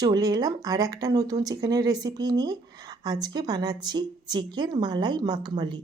চলে এলাম আর একটা নতুন চিকেনের রেসিপি নিয়ে। আজকে বানাচ্ছি চিকেন মালাই মাখমালি।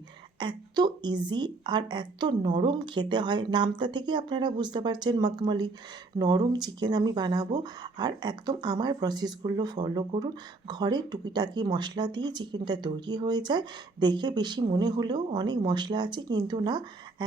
এত ইজি আর এত নরম খেতে হয়। নামটা থেকে আপনারা বুঝতে পারছেন মাখমালি। নরম চিকেন আমি বানাবো আর একদম আমার প্রসেসগুলো ফলো করুন। ঘরে টুকিটাকি মশলা দিয়ে চিকেনটা তৈরি হয়ে যায়। দেখে বেশি মনে হলেও অনেক মশলা আছে, কিন্তু না,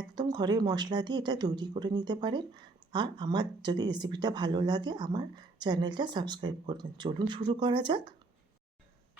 একদম ঘরের মশলা দিয়ে এটা তৈরি করে নিতে পারেন। আর আমার যদি রেসিপিটা ভালো লাগে, আমার চ্যানেলটা সাবস্ক্রাইব করবেন। চলুন শুরু করা যাক।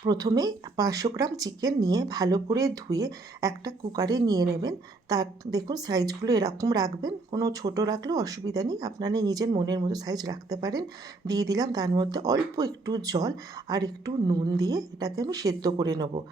প্রথমে পাঁচশো গ্রাম চিকেন নিয়ে ভালো করে ধুয়ে একটা কুকারে নিয়ে নেবেন। তার, দেখুন সাইজগুলো এরকম রাখবেন। কোনো ছোট রাখলেও অসুবিধা নেই। আপনারা নিজের মনের মতো সাইজ রাখতে পারেন। দিয়ে দিলাম তার মধ্যে অল্প একটু জল আর একটু নুন দিয়ে এটাকে আমি সেদ্ধ করে নেব।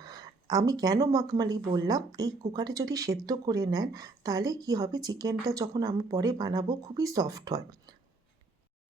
আমি কেন মাখমালি বললাম? এই কুকারে যদি সেদ্ধ করে নেন, তাহলে কি হবে? চিকেনটা যখন আমি পরে বানাবো, খুবই সফট হয়।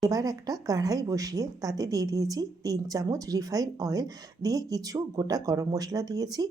এবার একটা কড়াই বসিয়ে তাতে দিয়ে দিয়েছি তিন চামচ রিফাইন অয়েল দিয়ে কিছু গোটা গরম মশলা দিয়েছি,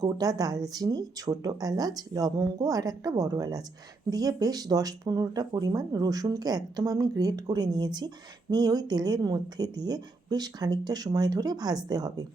গোটা দারচিনি, ছোট এলাচ, লবঙ্গ আর একটা বড় এলাচ। দিয়ে বেশ দশ পনেরোটা পরিমাণ রসুনকে একদম আমি গ্রেট করে নিয়েছি। নিয়ে ওই তেলের মধ্যে দিয়ে বেশ খানিকটা সময় ধরে ভাজতে হবে।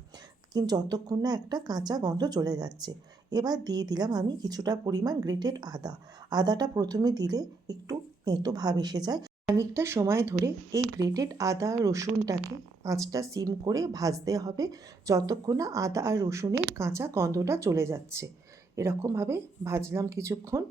কিন্তু যতক্ষণ না একটা কাঁচা গন্ধ চলে যাচ্ছে। এবার দিয়ে দিলাম আমি কিছুটা পরিমাণ গ্রেটেড আদা। আদাটা প্রথমে দিলে একটু তেঁতো ভাব এসে যায়। খানিকটা সময় ধরে এই গ্রেটেড আদা আর রসুনটাকে আঁচটা সিম করে ভাজতে হবে, যতক্ষণ না আদা আর রসুনের কাঁচা গন্ধটা চলে যাচ্ছে। এরকমভাবে ভাজলাম কিছুক্ষণ।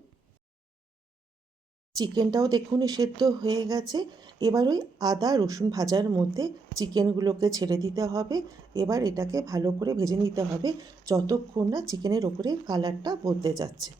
চিকেনটাও দেখুন সেদ্ধ হয়ে গেছে। এবার ওই আদা, রসুন ভাজার মধ্যে চিকেনগুলোকে ছেড়ে দিতে হবে। এবার এটাকে ভালো করে ভেজে নিতে হবে যতক্ষণ না চিকেনের ওপরে কালারটা বদলে যাচ্ছে।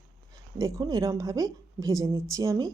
দেখুন এরমভাবে ভেজে নিচ্ছি আমি।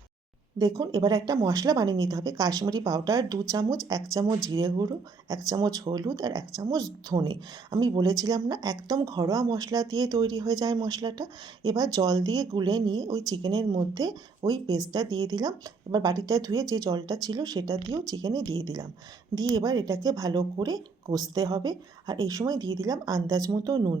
দেখুন, এবার একটা মশলা বানিয়ে নিতে হবে। কাশ্মীরি পাউডার দু চামচ, এক চামচ জিরে গুঁড়ো, এক চামচ হলুদ আর এক চামচ ধনে। আমি বলেছিলাম না, একদম ঘরোয়া মশলা দিয়ে তৈরি হয়ে যায় মশলাটা। এবার জল দিয়ে গুলে নিয়ে ওই চিকেনের মধ্যে ওই পেস্টটা দিয়ে দিলাম। এবার বাটিটা ধুয়ে যে জলটা ছিল সেটা দিয়েও চিকেনে দিয়ে দিলাম। দিয়ে এবার এটাকে ভালো করে কষতে হবে। আর এই সময় দিয়ে দিলাম আন্দাজ মতো নুন।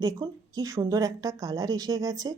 দেখুন, কি সুন্দর একটা কালার এসে গেছে।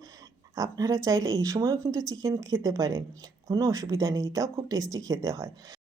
আপনারা চাইলে এই সময়ও কিন্তু চিকেন খেতে পারেন। কোনো অসুবিধা নেই, এটাও খুব টেস্টি খেতে হয়।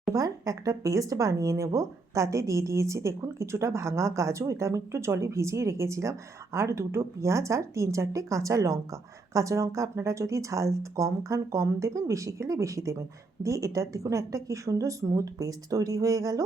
এবার একটা পেস্ট বানিয়ে নেব, তাতে দিয়ে দিয়েছি দেখুন কিছুটা ভাঙা কাজু, এটা আমি একটু জলে ভিজিয়ে রেখেছিলাম, আর দুটো পেঁয়াজ আর তিন চারটে কাঁচা লঙ্কা। কাঁচা লঙ্কা আপনারা যদি ঝাল কম খান, কম দেবেন, বেশি খেলে বেশি দেবেন। দিয়ে এটা দেখুন একটা কি সুন্দর স্মুথ পেস্ট তৈরি হয়ে গেল।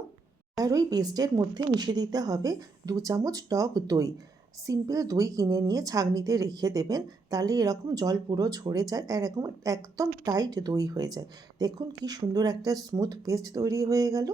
আর ওই পেস্টের মধ্যে মিশিয়ে দিতে হবে দু চামচ টক দই। সিম্পল দই কিনে নিয়ে ছাঁকনিতে রেখে দেবেন, তাহলে এরকম জল পুরো ঝরে যায় আর এরকম একদম টাইট দই হয়ে যায়। দেখুন কি সুন্দর একটা স্মুথ পেস্ট তৈরি হয়ে গেল।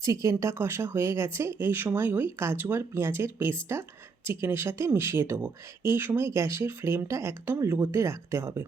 চিকেনটা কষা হয়ে গেছে, এই সময় ওই কাজু আর পেঁয়াজের পেস্টটা চিকেনের সাথে মিশিয়ে দেবো। এই সময় গ্যাসের ফ্লেমটা একদম লোতে রাখতে হবে।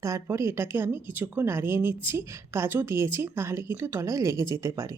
তারপরে এটাকে আমি কিছুক্ষণ নাড়িয়ে নিচ্ছি, কাজু দিয়েছি, নাহলে কিন্তু তলায় লেগে যেতে পারে।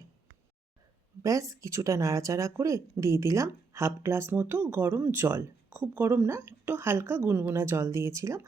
ব্যাস, কিছুটা নাড়াচাড়া করে দিয়ে দিলাম হাফ গ্লাস মতো গরম জল। খুব গরম না, একটু হালকা গুনগুনা জল দিয়েছিলাম।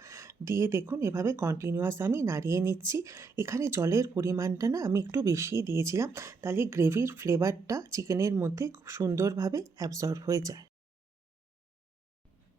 দিয়ে দেখুন, এভাবে কন্টিনিউয়াস আমি নাড়িয়ে নিচ্ছি। এখানে জলের পরিমাণটা না আমি একটু বেশিই দিয়েছিলাম। তাহলে গ্রেভির ফ্লেভারটা চিকেনের মধ্যে খুব সুন্দরভাবে অ্যাবজর্ব হয়ে যায়।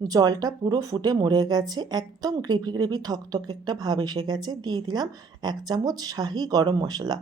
জলটা পুরো ফুটে মরে গেছে, একদম গ্রেভি গ্রেভি থকথক একটা ভাব এসে গেছে। দিয়ে দিলাম এক চামচ শাহি গরম মশলা।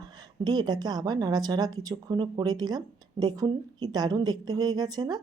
দিয়ে এটাকে আবার নাড়াচাড়া কিছুক্ষণও করে দিলাম। দেখুন কি দারুণ দেখতে হয়ে গেছে না?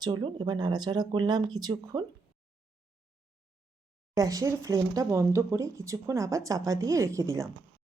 চলুন এবার নাড়াচাড়া করলাম কিছুক্ষণ। গ্যাসের ফ্লেমটা বন্ধ করে কিছুক্ষণ আবার চাপা দিয়ে রেখে দিলাম।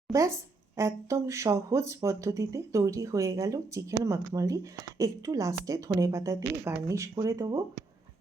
ব্যাস, একদম সহজ পদ্ধতিতে তৈরি হয়ে গেল চিকেন মাখমালি। একটু লাস্টে ধনে পাতা দিয়ে গার্নিশ করে দেবো।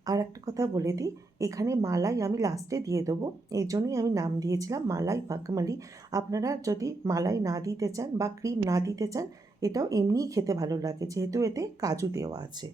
আর একটা কথা বলে দিই, এখানে মালাই আমি লাস্টে দিয়ে দেবো। এই জন্যই আমি নাম দিয়েছিলাম মালাই পাকমালি আপনারা যদি মালাই না দিতে চান বা ক্রিম না দিতে চান, এটাও এমনিই খেতে ভালো লাগে, যেহেতু এতে কাজু দেওয়া আছে।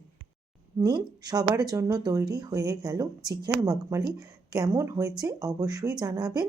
নিন, সবার জন্য তৈরি হয়ে গেল চিকেন মখমালি কেমন হয়েছে অবশ্যই জানাবেন।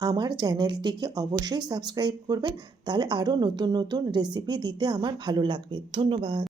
আমার চ্যানেলটিকে অবশ্যই সাবস্ক্রাইব করবেন, তাহলে আরও নতুন নতুন রেসিপি দিতে আমার ভালো লাগবে। ধন্যবাদ।